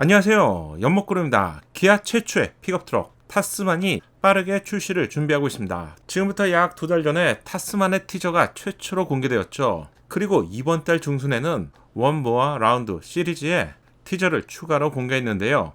안녕하세요. 연목구름입니다. 기아 최초의 픽업 트럭 타스만이 빠르게 출시를 준비하고 있습니다. 지금부터 약 두 달 전에 타스만의 티저가 최초로 공개되었죠. 그리고 이번 달 중순에는 원모아 라운드 시리즈에 티저를 추가로 공개했는데요.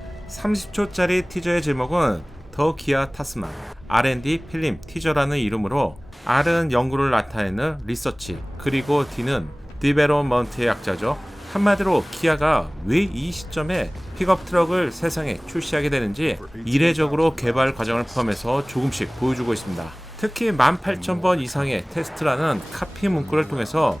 30초짜리 티저의 제목은 더 기아 타스만 R&D 필름 티저라는 이름으로 R은 연구를 나타내는 리서치 그리고 D는 디베로먼트의 약자죠. 한마디로 기아가 왜 이 시점에 픽업 트럭을 세상에 출시하게 되는지 이례적으로 개발 과정을 포함해서 조금씩 보여주고 있습니다. 특히 18,000번 이상의 테스트라는 카피 문구를 통해서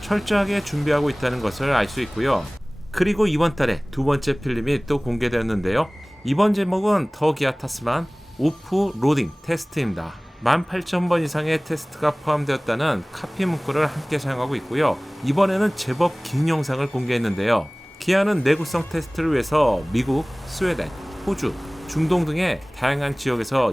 철저하게 준비하고 있다는 것을 알 수 있고요. 그리고 이번 달에 두 번째 필름이 또 공개되었는데요. 이번 제목은 더 기아 타스만 오프 로딩 테스트입니다. 18,000번 이상의 테스트가 포함되었다는 카피 문구를 함께 사용하고 있고요. 이번에는 제법 긴 영상을 공개했는데요. 기아는 내구성 테스트를 위해서 미국, 스웨덴, 호주, 중동 등의 다양한 지역에서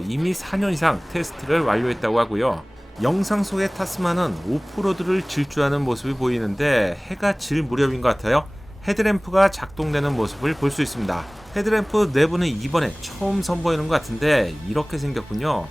이미 4년 이상 테스트를 완료했다고 하고요. 영상 속의 타스만은 오프로드를 질주하는 모습이 보이는데 해가 질 무렵인 것 같아요. 헤드램프가 작동되는 모습을 볼 수 있습니다. 헤드램프 내부는 이번에 처음 선보이는 것 같은데 이렇게 생겼군요.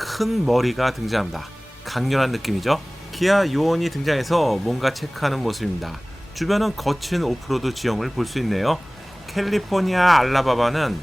큰 머리가 등장합니다. 강렬한 느낌이죠. 기아 요원이 등장해서 뭔가 체크하는 모습입니다. 주변은 거친 오프로드 지형을 볼 수 있네요. 캘리포니아 알라바바는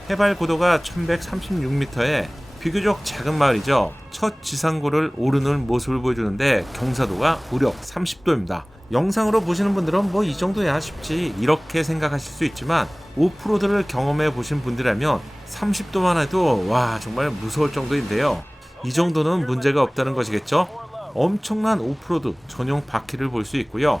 해발 고도가 1136m에 비교적 작은 마을이죠. 첫 지상고를 오르는 모습을 보여주는데 경사도가 무려 30도입니다. 영상으로 보시는 분들은 뭐 이 정도야 쉽지 이렇게 생각하실 수 있지만 오프로드를 경험해 보신 분들이라면 30도만 해도 와 정말 무서울 정도인데요. 이 정도는 문제가 없다는 것이겠죠? 엄청난 오프로드 전용 바퀴를 볼 수 있고요.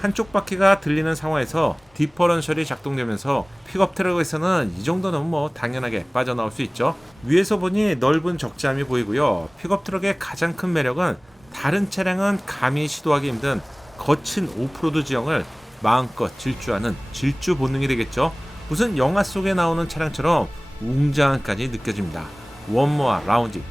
한쪽 바퀴가 들리는 상황에서 디퍼런셜이 작동되면서 픽업 트럭에서는 이 정도는 뭐 당연하게 빠져나올 수 있죠. 위에서 보니 넓은 적재함이 보이고요. 픽업 트럭의 가장 큰 매력은 다른 차량은 감히 시도하기 힘든 거친 오프로드 지형을 마음껏 질주하는 질주 본능이 되겠죠. 무슨 영화 속에 나오는 차량처럼 웅장함까지 느껴집니다. 원모아 라운지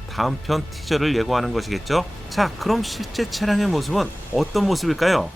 다음 편 티저를 예고하는 것이겠죠. 자, 그럼 실제 차량의 모습은 어떤 모습일까요?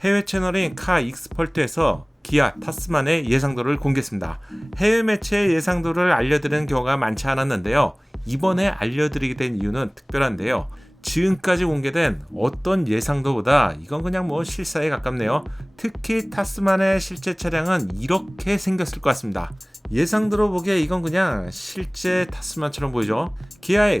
해외 채널인 카 익스펄트에서 기아 타스만의 예상도를 공개했습니다. 해외 매체의 예상도를 알려드리는 경우가 많지 않았는데요. 이번에 알려드리게 된 이유는 특별한데요. 지금까지 공개된 어떤 예상도보다 이건 그냥 뭐 실사에 가깝네요. 특히 타스만의 실제 차량은 이렇게 생겼을 것 같습니다. 예상대로 보기에 이건 그냥 실제 타스만처럼 보이죠. 기아의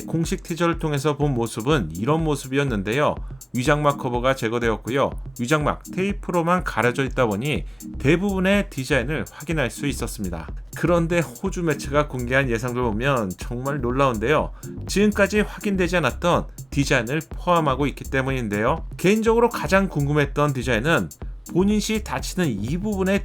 공식 티저를 통해서 본 모습은 이런 모습이었는데요. 위장막 커버가 제거되었고요. 위장막 테이프로만 가려져 있다 보니 대부분의 디자인을 확인할 수 있었습니다. 그런데 호주 매체가 공개한 예상들 보면 정말 놀라운데요. 지금까지 확인되지 않았던 디자인을 포함하고 있기 때문인데요. 개인적으로 가장 궁금했던 디자인은 본인 시 닫히는 이 부분의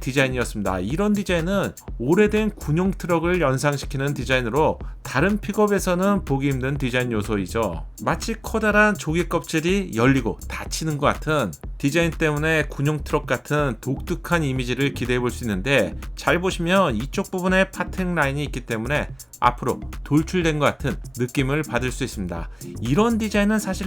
디자인이었습니다. 이런 디자인은 오래된 군용 트럭을 연상시키는 디자인으로 다른 픽업에서는 보기 힘든 디자인 요소이죠. 마치 커다란 조개 껍질이 열리고 닫히는 것 같은 디자인 때문에 군용 트럭 같은 독특한 이미지를 기대해 볼 수 있는데 잘 보시면 이쪽 부분에 파팅 라인이 있기 때문에 앞으로 돌출된 것 같은 느낌을 받을 수 있습니다. 이런 디자인은 사실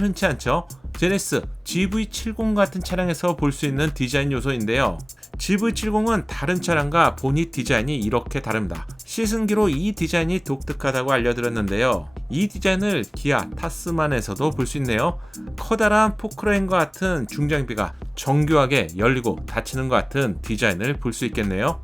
흔치 않죠. 제네스 GV70 같은 차량에서 볼 수 있는 디자인 요소인데요. GV70은 다른 차량과 보닛 디자인이 이렇게 다릅니다. 시승기로 이 디자인이 독특하다고 알려드렸는데요. 이 디자인을 기아 타스만에서도 볼 수 있네요. 커다란 포크레인과 같은 중장비가 정교하게 열리고 닫히는 것 같은 디자인을 볼 수 있겠네요.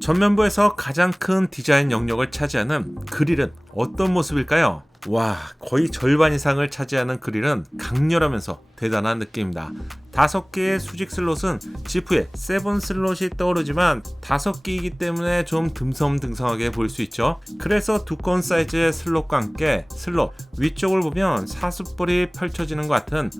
전면부에서 가장 큰 디자인 영역을 차지하는 그릴은 어떤 모습일까요? 와, 거의 절반 이상을 차지하는 그릴은 강렬하면서 대단한 느낌입니다. 다섯 개의 수직 슬롯은 지프에 세븐 슬롯이 떠오르지만 다섯 개이기 때문에 좀 듬성듬성하게 보일 수 있죠. 그래서 두꺼운 사이즈의 슬롯과 함께 슬롯 위쪽을 보면 사슴뿔이 펼쳐지는 것 같은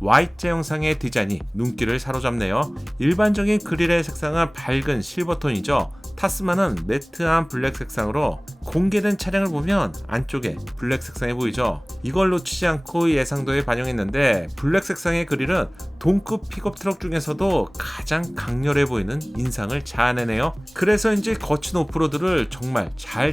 Y자 형상의 디자인이 눈길을 사로잡네요. 일반적인 그릴의 색상은 밝은 실버톤이죠. 타스만은 매트한 블랙 색상으로 공개된 차량을 보면 안쪽에 블랙 색상이 보이죠. 이걸 놓치지 않고 예상도에 반영했는데 블랙 색상의 그릴은 동급 픽업 트럭 중에서도 가장 강렬해 보이는 인상을 자아내네요. 그래서인지 거친 오프로드를 정말 잘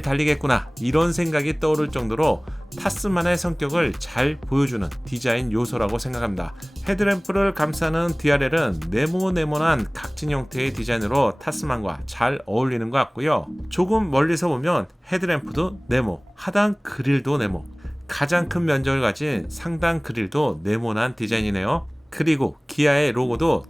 달리겠구나 이런 생각이 떠오를 정도로 타스만의 성격을 잘 보여주는 디자인 요소라고 생각합니다. 헤드램프를 감싸는 DRL은 네모네모난 각진 형태의 디자인으로 타스만과 잘 어울리는 것 같고요. 조금 멀리서 보면 헤드램프도 네모, 하단 그릴도 네모, 가장 큰 면적을 가진 상단 그릴도 네모난 디자인이네요. 그리고 기아의 로고도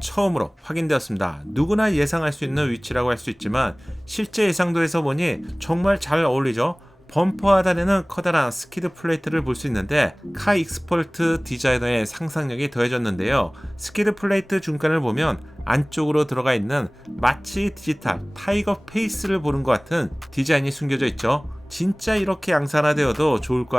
처음으로 확인되었습니다. 누구나 예상할 수 있는 위치라고 할 수 있지만 실제 예상도에서 보니 정말 잘 어울리죠. 범퍼 하단에는 커다란 스키드 플레이트를 볼 수 있는데 카 익스폴트 디자이너의 상상력이 더해졌는데요. 스키드 플레이트 중간을 보면 안쪽으로 들어가 있는 마치 디지털 타이거 페이스를 보는 것 같은 디자인이 숨겨져 있죠. 진짜 이렇게 양산화되어도 좋을 것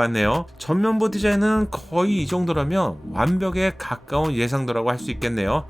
같네요. 전면부 디자인은 거의 이 정도라면 완벽에 가까운 예상도라고 할 수 있겠네요.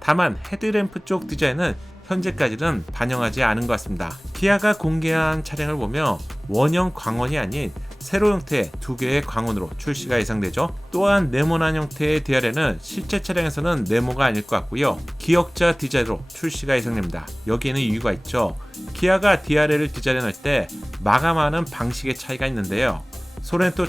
다만 헤드램프 쪽 디자인은 현재까지는 반영하지 않은 것 같습니다. 기아가 공개한 차량을 보면 원형 광원이 아닌 세로 형태의 두 개의 광원으로 출시가 예상되죠. 또한 네모난 형태의 DRL은 실제 차량에서는 네모가 아닐 것 같고요. 기역자 디자인으로 출시가 예상됩니다. 여기에는 이유가 있죠. 기아가 DRL을 디자인할 때 마감하는 방식의 차이가 있는데요. 소렌토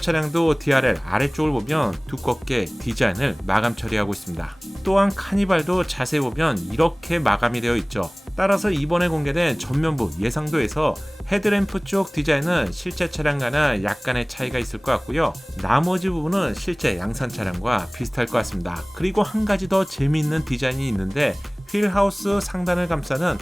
차량도 DRL 아래쪽을 보면 두껍게 디자인을 마감 처리하고 있습니다. 또한 카니발도 자세히 보면 이렇게 마감이 되어 있죠. 따라서 이번에 공개된 전면부 예상도에서 헤드램프 쪽 디자인은 실제 차량과는 약간의 차이가 있을 것 같고요. 나머지 부분은 실제 양산 차량과 비슷할 것 같습니다. 그리고 한 가지 더 재미있는 디자인이 있는데 휠하우스 상단을 감싸는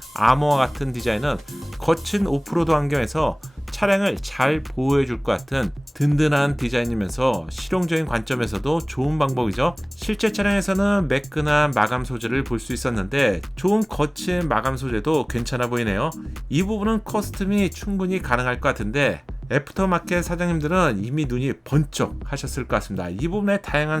아머와 같은 디자인은 거친 오프로드 환경에서 차량을 잘 보호해 줄 것 같은 든든한 디자인이면서 실용적인 관점에서도 좋은 방법이죠. 실제 차량에서는 매끈한 마감 소재를 볼 수 있었는데 좋은 거친 마감 소재도 괜찮아 보이네요. 이 부분은 커스텀이 충분히 가능할 것 같은데 애프터마켓 사장님들은 이미 눈이 번쩍 하셨을 것 같습니다. 이 부분에 다양한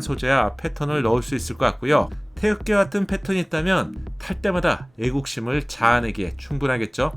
소재와 패턴을 넣을 수 있을 것 같고요. 태극기 같은 패턴이 있다면 탈 때마다 애국심을 자아내기에 충분하겠죠.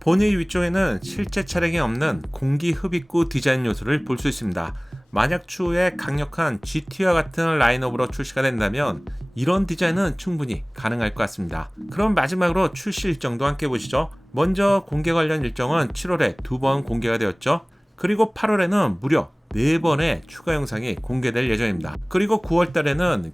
보니 위쪽에는 실제 차량이 없는 공기 흡입구 디자인 요소를 볼 수 있습니다. 만약 추후에 강력한 GT와 같은 라인업으로 출시가 된다면 이런 디자인은 충분히 가능할 것 같습니다. 그럼 마지막으로 출시 일정도 함께 보시죠. 먼저 공개 관련 일정은 7월에 두 번 공개가 되었죠. 그리고 8월에는 무려 4번의 추가 영상이 공개될 예정입니다. 그리고 9월 달에는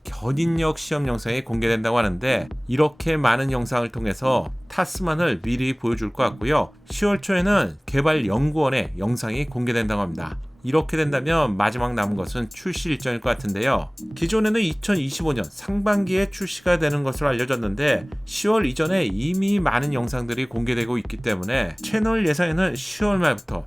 견인력 시험 영상이 공개된다고 하는데 이렇게 많은 영상을 통해서 타스만을 미리 보여줄 것 같고요. 10월 초에는 개발 연구원의 영상이 공개된다고 합니다. 이렇게 된다면 마지막 남은 것은 출시 일정일 것 같은데요. 기존에는 2025년 상반기에 출시가 되는 것으로 알려졌는데 10월 이전에 이미 많은 영상들이 공개되고 있기 때문에 채널 예상에는 10월 말부터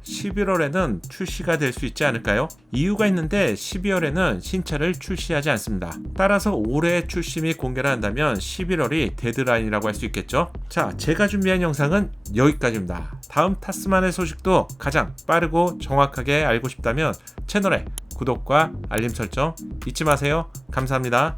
11월에는 출시가 될 수 있지 않을까요? 이유가 있는데 12월에는 신차를 출시하지 않습니다. 따라서 올해 출시 및 공개를 한다면 11월이 데드라인이라고 할 수 있겠죠? 자, 제가 준비한 영상은 여기까지입니다. 다음 타스만의 소식도 가장 빠르고 정확하게 알고 싶다면 채널에 구독과 알림 설정 잊지 마세요. 감사합니다.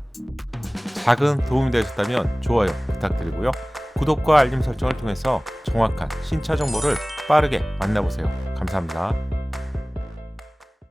작은 도움이 되셨다면 좋아요 부탁드리고요. 구독과 알림 설정을 통해서 정확한 신차 정보를 빠르게 만나보세요. 감사합니다.